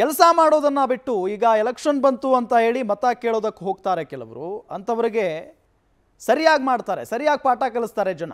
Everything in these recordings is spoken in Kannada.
ಕೆಲಸ ಮಾಡೋದನ್ನು ಬಿಟ್ಟು ಈಗ ಎಲೆಕ್ಷನ್ ಬಂತು ಅಂತ ಹೇಳಿ ಮತ ಕೇಳೋದಕ್ಕೆ ಹೋಗ್ತಾರೆ ಕೆಲವರು, ಅಂಥವ್ರಿಗೆ ಸರಿಯಾಗಿ ಮಾಡ್ತಾರೆ, ಸರಿಯಾಗಿ ಪಾಠ ಕಲಿಸ್ತಾರೆ ಜನ.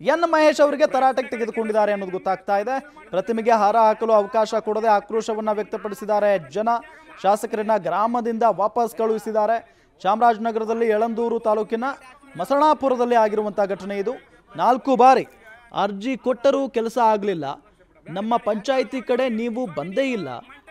ಎನ್ ಮಹೇಶ್ ಅವರಿಗೆ ತರಾಟೆಗೆ ತೆಗೆದುಕೊಂಡಿದ್ದಾರೆ ಅನ್ನೋದು ಗೊತ್ತಾಗ್ತಾ ಇದೆ. ಪ್ರತಿಮೆಗೆ ಹಾರ ಹಾಕಲು ಅವಕಾಶ ಕೊಡದೆ ಆಕ್ರೋಶವನ್ನು ವ್ಯಕ್ತಪಡಿಸಿದ್ದಾರೆ ಜನ. ಶಾಸಕರನ್ನ ಗ್ರಾಮದಿಂದ ವಾಪಸ್ ಕಳುಹಿಸಿದ್ದಾರೆ. ಚಾಮರಾಜನಗರದಲ್ಲಿ ಯಳಂದೂರು ತಾಲೂಕಿನ ಮಸಣಾಪುರದಲ್ಲಿ ಆಗಿರುವಂಥ ಘಟನೆ ಇದು. ನಾಲ್ಕು ಬಾರಿ ಅರ್ಜಿ ಕೊಟ್ಟರೂ ಕೆಲಸ ಆಗಲಿಲ್ಲ. ನಮ್ಮ ಪಂಚಾಯಿತಿ ಕಡೆ ನೀವು ಬಂದೇ ಇಲ್ಲ.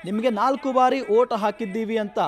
ನಿಮಗೆ ನಾಲ್ಕು ಬಾರಿ ಓಟ್ ಹಾಕಿದ್ದೀವಿ ಅಂತ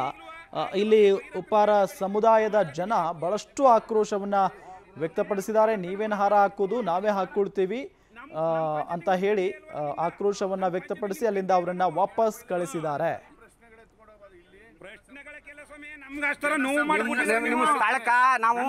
ಇಲ್ಲಿ ಉಪಾರ ಸಮುದಾಯದ ಜನ ಬಹಳಷ್ಟು ಆಕ್ರೋಶವನ್ನ ವ್ಯಕ್ತಪಡಿಸಿದ್ದಾರೆ. ನೀವೇನು ಹಾರ ಹಾಕೋದು ನಾವೇ ಹಾಕ್ಕೊಳ್ತೀವಿ ಅಂತ ಹೇಳಿ ಆಕ್ರೋಶವನ್ನು ಆಕ್ರೋಶವನ್ನ ವ್ಯಕ್ತಪಡಿಸಿ ಅಲ್ಲಿಂದ ಅವರನ್ನು ವಾಪಸ್ ಕಳಿಸಿದ್ದಾರೆ ಪ್ರಶ್ನೆಗಳಕ್ಕೆಲ್ಲ ಸ್ವಾಮಿ ನಮ್ಗೆ ಅಷ್ಟರ ನೋವು ಮಾಡ್ಬಿಟ್ಟಿದ್ದೀರಿ ನಿಮ್ಮ ನೀವು. ಸ್ಥಳಕ್ಕ ನಾಲ್ಕು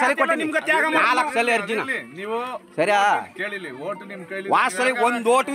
ಸಲ ನಿಮ್ಗೆ ನಾಲ್ಕು ಸಲ ಅರ್ಜಿನ. ನೀವು ಸರಿಯಾ? ಕೇಳಿಲಿ ಓಟ್ ನಿಮ್ ಕೈಲಿ ವಾಸಲಿ ಒಂದು ಓಟು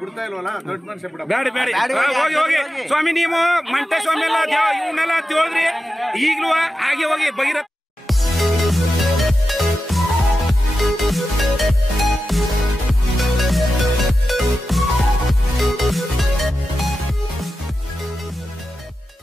ಬಿಡ್ತಾ ಇಲ್ವಲ್ಲ? ದೊಡ್ಡ ಮನುಷ್ಯ ಬಿಡ ಬೇಡ ಬೇಡ ಬೇಡ, ಹೋಗಿ ಹೋಗಿ ಹೋಗಿ. ಸ್ವಾಮಿ ನೀವು ಮಂಟೆ ಸ್ವಾಮಿ ಎಲ್ಲ ಇವನ್ನೆಲ್ಲ ತಿಳಿದ್ರಿ. ಈಗಲೂ ಹಾಗೆ ಹೋಗಿ ಭಗೀರಥ